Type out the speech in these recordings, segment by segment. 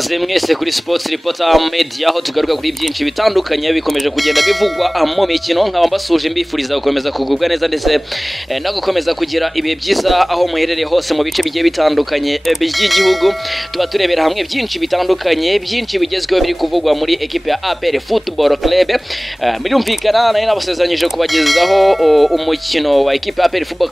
ikaze mwese kuri Sports Reporter Media aho tugaruka kuri byinshi bitandukanye bikomeje kugenda bivugwa mu mikino nkaba mbasuje mbifuriza gukomeza kugubwa neza ndetse eh, no gukomeza kugira ibihe byiza aho muherereye hose mu bice bigiye bitandukanye eh, by'igihugu. Tuba turebera hamwe byinshi bitandukanye byinshi bigezweho biri kuvugwa muri ekipe ya APR Football Club. Eh, birumvikana nari nabasezeranyije kubagezaho umukino wa ekipe ya APR Football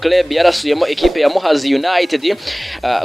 Club yarasuyemo ekipe ya Muhazi United. Eh,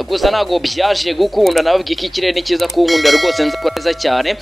gusa ntabwo byaje gukunda nababwiye ko ikirere ni cyiza kunkunda rwose nzakora neza cyane.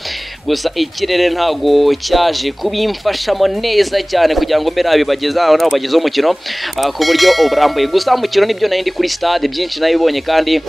Gusa ikirere ntabwo cyaje kubimfashamo neza cyane kugira ngo mbe nabibagezaho naho bagezeho umukino ah, ku buryo burambuye gusa umukino ni byo nari ndi kuri stade byinshi nabibonye kandi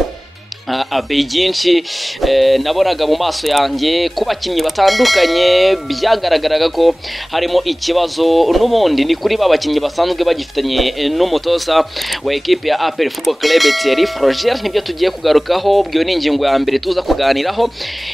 abe byinshi eh, nabonaga mu maso yanjye ku bakinnyi batandukanye byagaragaraga ko harimo ikibazo n'ubundi. Ni kuri ba bakinnyi basanzwe bagifitanye eh, n'umutoza wa ekipe ya APR Football Club Thierry Froger ni byo tugiye kugarukaho bwiyo ni ingingo ya mbere tuza kuganiraho.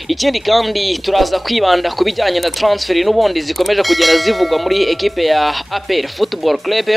Ikindi kandi turaza kwibanda ku bijyanye na transfer n'ubundi zikomeje kugenda zivugwa muri ekipe ya APR Football Club.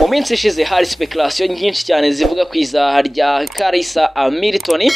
Mu minsi ishize hari speculation nyinshi cyane zivuga ku izaha rya Karisa Milton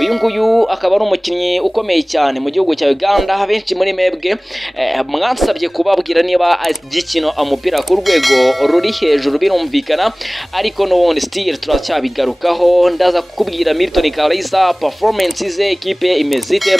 uyu nguyu akaba ari umukinnyi ukomeye cyane mu gihugu cya Uganda benshi muri mwebwe eh, mwansabye kubabwira niba agikina umupira ku rwego ruri hejuru birumvikana ariko n'ubundi still turacyabigarukaho. Ndaza kukubwira Milton Kalisa performance ze ekipe imeze ite?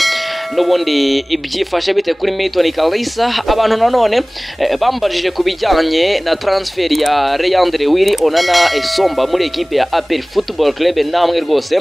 N'ubundi ibyifashe bite kuri Milton Kalisa abantu nanone eh, bambajije ku bijyanye na transfer ya Leandre Willy Onana Esomba muri ekipe ya APR Football Club namwe rwose.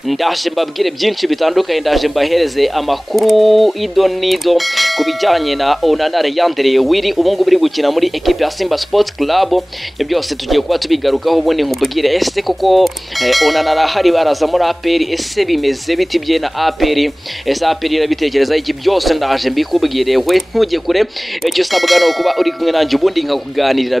Ndaje mbabwire byinshi bitandukanye ndaje mbahereze amakuru ido nido ku bijyanye na Onana Leandre Willy. Ubu ngubu uri gukina muri ekipe ya Simba Sports Club. Byose tugiye kuba tubigarukaho ubundi nkubwire ese koko eh, Onana arahari? Baraza muri APR ese bimeze biti bye na APR ese APR irabitekereza iki byose ndaje mbikubwire. We ntujye kure. Icyo usabwa ni ukuba uri kumwe nanjye ubundi nkakuganirira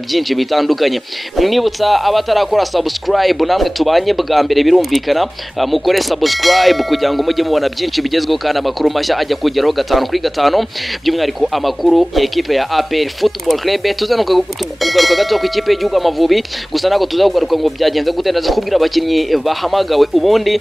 byinshi bitandukanye. Mwibutsa abatarakora subscribe namwe tubanye bwa mbere birumvikana. Ah, mukore subscribe kugira ngo mujye mubona byinshi bigezweho kandi amakuru mashya ajya kugeraho gatanu kuri gatanu. By'umwihariko amakuru ya ekipe ya APR Football Club. Tuza no kugaruka gato ku ikipe y'igihugu Amavubi. Gusa ntabwo tuza kugaruka ngo byagenze gute. Ndaza kubwira abakinnyi bahamagawe. Ubundi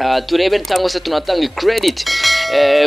Ah, turebe cyangwa se tunatanga credit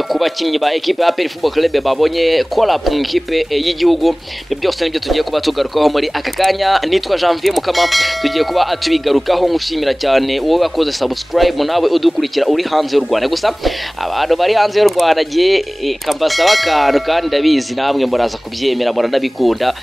ku bakinnyi ba ekipe ya APR Football Club babonye up mu ikipe eh, y'igihugu. Byose ni byo tugiye kuba tugarukaho muri aka kanya. Nitwa Janvier Mukama tugiye kuba atubigarukaho nkushimira cyane wowe wakoze subscribe nawe udukurikira uri hanze y'u Rwanda. Gusa abantu bari hanze y'u Rwanda eh, kambasaba akantu kandi ndabizi. Namwe muraza kubyemera muranabikunda.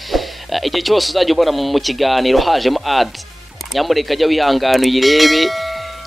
Eh, igihe cyose uzajya ubona mu kiganiro hajemo ads nyamureka jya wihangana uyirebe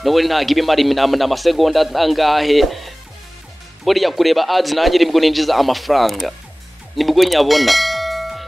n'ubundi ntabwo iba imara amasegonda angahe. Buriya kureba ads nanjye ni bwo ninjiza amafaranga. Nibwo nyabona.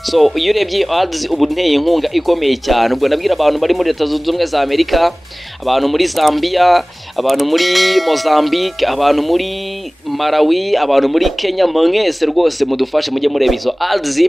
So iyo urebye ads ubu nteye inkunga ikomeye cyane. Ubwo nabwira abantu bari muri leta zunze ubumwe za amerika abantu muri zambia abantu muri mozambique abantu muri malawi abantu muri kenya mwese rwose mudufashe mujye mureba izo ads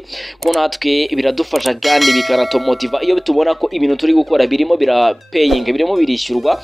ko natwe biradufasha kandi bikanatomotiva iyo tubona ko ibintu turi gukora birimo birapeyinga birimo birishyurwa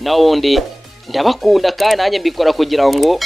na wundi ndabakunda kandi nanjye mbikora kugira ngo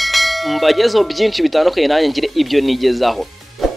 mbagezeho byinshi bitandukanye nanjye ngire ibyo nigezaho.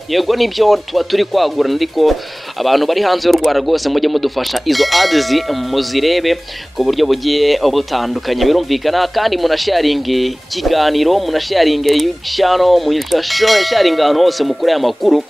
Yego ni byo tuba turi kwagura ariko abantu bari hanze y'u Rwanda rwose mujye mudufasha izo ads muzirebe ku buryo bugiye butandukanye. Birumvikana kandi munasharinge ikiganiro munasharinge channel munasharinge ahantu hose mu kuri aya makuru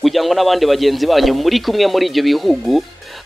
kugira ngo n'abandi bagenzi banyu muri kumwe muri ibyo bihugu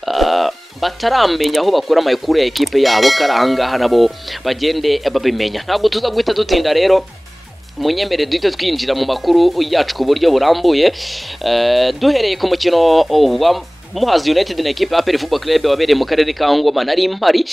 ah, bataramenya aho bakura amakuru ya ekipe yabo kari ahangaha nabo bagende babimenya. Ntabwo tuza guhita dutinda rero munyemere duhite twinjira mu makuru yacu ku buryo burambuye. Eh, duhereye ku mukino wa Muhazi United na ekipe ya APR Football Club wabereye mu karere ka Ngoma. Nari mpari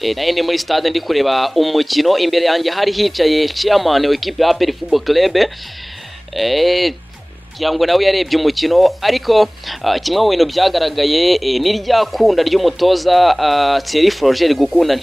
Eh, nari ndi muri stade ndi kureba umukino. Imbere yanjye hari hicaye chairman wa ekipe ya APR Football Club. Eh kugira ngo nawe yarebye umukino. Ariko ah, kimwe mu bintu byagaragaye ni rya kunda ry'umutoza ah, Thierry Froger gukunda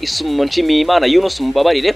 Isumu Nshimirimana Yunus mubabarire.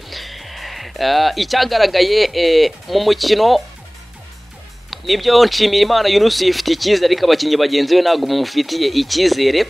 Icyagaragaye eh, mu mukino ni byo nshimira imana Yunus yifitiye icyizere ariko abakinnyi bagenzi be ntabwo mumufitiye icyizere.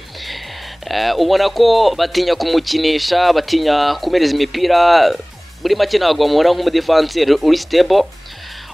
Eh, ubona ko batinya kumukinisha batinya kumereza imipira muri make ntabwo bamubona nk'umudefanseri uri stable.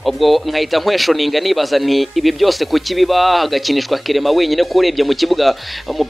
Ubwo nkahita nkweshoninga nibaza nti ibi byose kuki biba? Hagakinishwa kerema wenyine ko urebye mu kibuga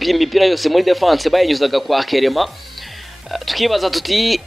imipira yose muri defense bayinyuzaga kwa kerema. Eh, tukibaza tuti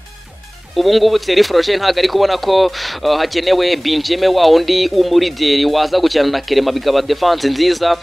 ubu ngubu Thierry Froger ntabwo ari kubona ko uh, hakenewe Benjamin wa undi w'umurideri waza gukina na Kerema bikaba defense nziza.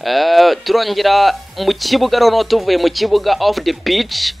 Uh, turongera mu kibuga noneho tuvuye mu kibuga off the pitch.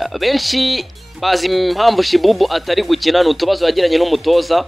Uh, benshi bazi impamvu Shibubu atari gukina ni utubazo yagiranye n'umutoza.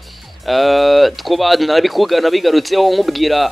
Twuba nabikugana bigarutseho nkubwira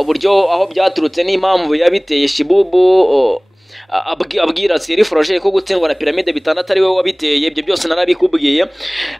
uburyo aho byaturutse n'impamvu yabiteye Shibubu abwira Thierry Froger ko gutsindwa na piramide bitandatu ari wabiteye ibyo byose narabikubwiye.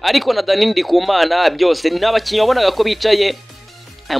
Ariko na Dani Ndikumana byose n'abakinnyi wabonaga ko bicaye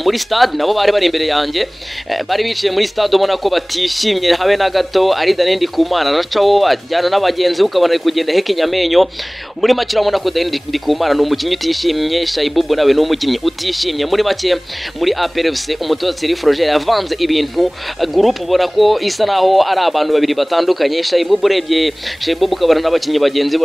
muri stade nabo bari bari imbere yanjye eh, bari bicaye muri stade ubona ko batishimye habe na gato ari Dani Ndikumana. Aracaho ajyana n'abagenzi ukabona ari kugenda hekenya amenyo muri make urabona ko Dani Ndi- Ndikumana ni umukinnyi utishimye Shaibubu nawe ni umukinnyi utishimye. Muri make muri APR FC umutoza Thierry Froger yavanze ibintu. Eh, groupe ubona ko isa naho ari abantu babiri batandukanye. Shaibubu urebye Shaibubu ukabona n'abakinnyi bagenzi be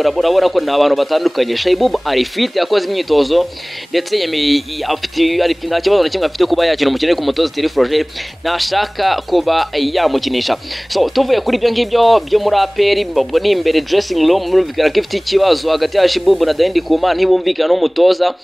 urabona ko ni abantu batandukanye. Shaibubu ari fit yakoze imyitozo. Ndetse yemeye afite nta kibazo kimwe afite kuba yakina umukino ku mutoza Thierry Froger ntashaka kuba yamukinisha. So tuvuye kuri ibyo ngibyo byo muri APR ubwo ni imbere dressing room murumvikana ko ifite ikibazo hagati ya Shibubu na Dani Kuma ntibumvikana n'umutoza.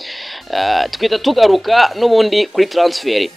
Eh, twita tugaruka n'ubundi kuri transfer.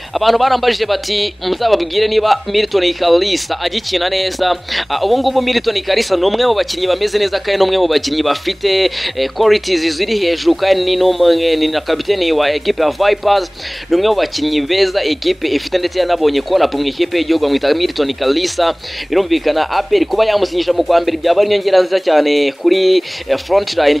Abantu barambajije bati muzababwire niba Milton Kalisa agikina neza? Ah, ubu ngubu Milton Kalisa ni umwe mu bakinnyi bameze neza kandi ni umwe mu bakinnyi bafite eh, qualities ziri hejuru kandi ni n'umwe ni na kapiteni wa equipe ya Vipers ni umwe mu bakinnyi beza equipe ifite ndetse yanabonye call up mu ikipe y'igihugu bamwita Milton Kalisa. Birumvikana APR kuba yamusinyisha mu kwa mbere byaba inyongera nziza cyane kuri eh, front line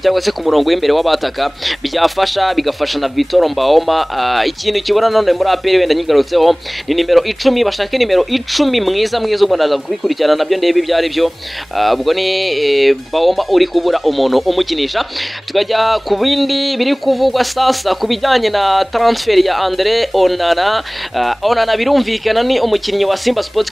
cyangwa se ku murongo w'imbere w'abataka. Byafasha bigafasha na Vitor Mbaoma Ah, ikintu kibona none muri APR wenda nyigarutseho ni nimero icumi bashake nimero icumi mwiza mwiza ubwo naza kubikurikirana na byo ndebe ibyo ari byo. Ah, ubwo ni eh, Mbaoma uri kubura umuntu umukinisha. Tukajya ku bindi biri kuvugwa sasa ku bijyanye na transfer ya Andre Onana. Ah, Onana birumvikana ni umukinnyi wa Simba Sports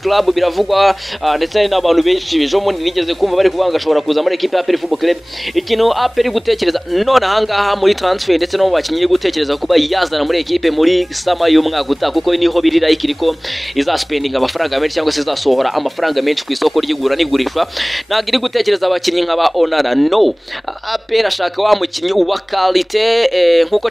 Club biravugwa ah, ndetse n'abantu benshi ejo bundi nigeze kumva bari kuvuga ngo ashobora kuza muri equipe ya APR Football Club. Ikintu APR iri gutekereza none ahangaha muri transfer ndetse no mu bakinnyi gutekereza kuba yazana muri equipe muri sama y'umwaka utaha kuko ni ho birira ikiri ko izaspendinga amafaranga menshi cyangwa se izasohora amafaranga menshi ku isoko ry'igura n'igurishwa. Ntabwo iri gutekereza abakinnyi nk'aba Onana. No APR ashaka wa mukinnyi wa qualite eh, nk'uko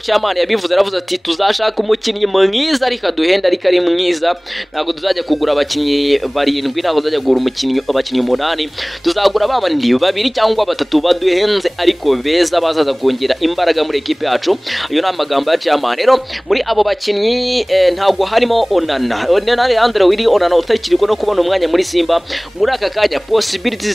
chairman yabivuze aravuze ati tuzashaka umukinnyi mwiza ariko aduhenda ariko ari mwiza. Ntabwo tuzajya kugura abakinnyi barindwi ntabwo tuzajya kugura umukinnyi abakinnyi umunani. Tuzagura babandi babiri cyangwa batatu baduhenze ariko beza bazaza kongera imbaraga muri ekipe yacu. Ayo ni amagambo ya chairman. Rero muri abo bakinnyi eh, ntabwo harimo Onana. Onana Leandro Willy Onana utakiriko no kubona umwanya muri Simba. Muri aka kanya possibilities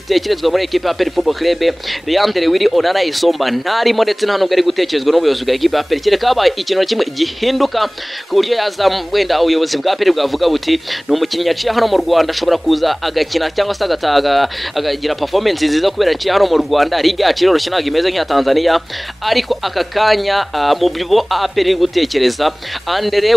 zitekerezwa muri ekipe ya Football Club. Leandro Willy Onana isomba. Ntarimo ndetse nta nubwo ari gutekerezwa n'ubuyobozi bwa ekipe ya kereka habaye ikintu kimwe gihinduka ku buryo yaza wenda ubuyobozi bwa APR bwavuga buti ni umukinnyi yaciye hano mu Rwanda ashobora kuza agakina cyangwa se agataga akagira performance nziza kubera yaciye hano mu Rwanda. Liga yacu iroroshye ntabwo imeze nk'iya Tanzania. Ariko aka kanya ah, mu byo APR iri gutekereza Andre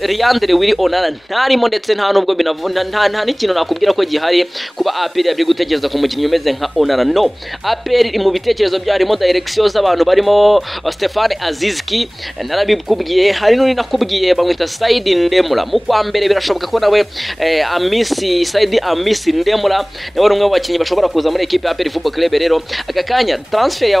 Leandro Willy Onana ntarimo ndetse nta nubwo binavu nta n'ikintu nakubwira ko gihari kuba APR yabiri gutekereza ku mukinnyi umeze nka Onana. No APR iri mu bitekerezo byarimo direction z'abantu barimo uh, Stefane Azizki narabikubwiye hari n'uri nakubwiye bamwita Saidi Ndemura mu kwa mbere birashoboka ko nawe eh, Amisi Saidi Amisi Ndemura nawe ari umwe mu bakinnyi bashobora kuza muri equipe ya APR Football Club rero. Aka kanya transfer ya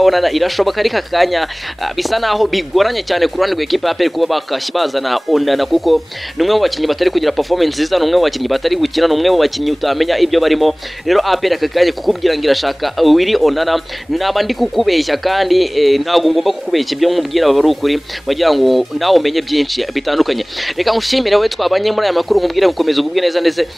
Onana irashoboka ariko aka kanya bisa naho bigoranye cyane ku ruhande rwa equipe ya APR kuba bakashya bazana Onana kuko ni umwe mu bakinnyi batari kugira performance nziza ni umwe mu bakinnyi batari gukina ni umwe mu bakinnyi utamenya ibyo barimo. Rero APR aka kanya kukubwira ngo irashaka Willy Onana. Naba ndi kukubeshya kandi eh, ntabwo ngomba kukubeshya ibyo nkubwira baba ari ukuri wagira ngo nawe umenye byinshi bitandukanye. Reka nkushimire we twabanye muri aya makuru nkubwire gukomeza ugubwe neza ndetse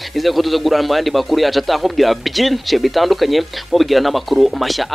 nizeye ko tuzagura mu yandi makuru yacu ataha nkubwira byinshi bitandukanye mubwira n'amakuru mashya.